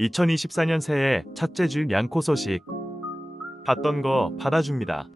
2024년 새해 첫째 주 양코 소식. 받던 거 받아줍니다.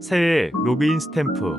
새해 로그인 스탬프.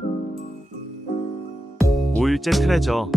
5일째 트레저.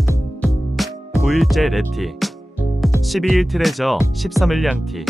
9일째 레티. 12일 트레저, 13일 양티.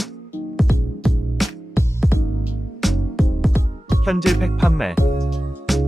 현질 팩 판매.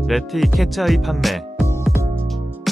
레티 캐치아이 판매.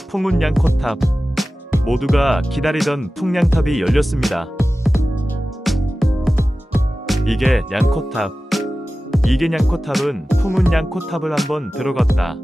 풍운 양코탑. 모두가 기다리던 풍량탑이 열렸습니다. 이게 양코탑. 이게 양코탑은 풍운 양코탑을 한번 들어갔다.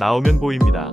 나오면 보입니다.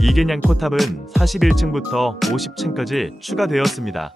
이게 양코탑은 41층부터 50층까지 추가되었습니다.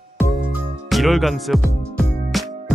1월 강습.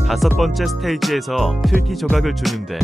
다섯 번째 스테이지에서 풀티 조각을 주는데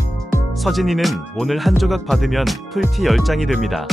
서진이는 오늘 한 조각 받으면 풀티 10장이 됩니다.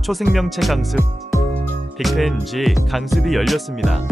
초생명체 강습. 빅팬지 강습이 열렸습니다.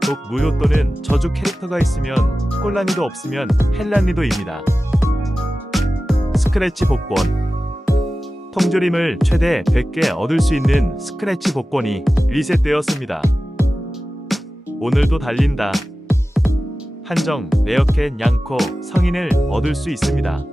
독 무효 또는 저주 캐릭터가 있으면 콜라니도 없으면 헬란니도입니다. 스크래치 복권 통조림을 최대 100개 얻을 수 있는 스크래치 복권이 리셋되었습니다. 오늘도 달린다. 한정 레어캣 양코 성인을 얻을 수 있습니다.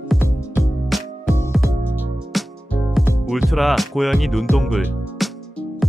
울트라 고양이 눈동글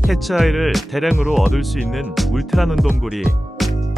캐치아이를 대량으로 얻을 수 있는 울트라 눈동굴이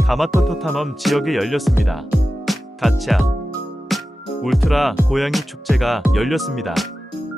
가마토토타넘 지역에 열렸습니다. 가차 울트라 고양이 축제가 열렸습니다.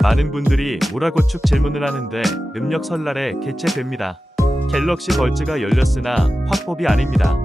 많은 분들이 우라고축 질문을 하는데 음력 설날에 개최됩니다. 갤럭시 벌즈가 열렸으나 확법이 아닙니다.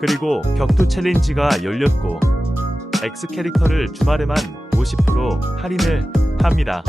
그리고 격투 챌린지가 열렸고 X 캐릭터를 주말에만 50% 할인을 합니다.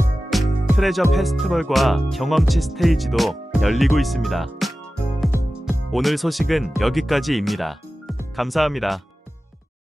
트레저 페스티벌과 경험치 스테이지도 열리고 있습니다. 오늘 소식은 여기까지입니다. 감사합니다.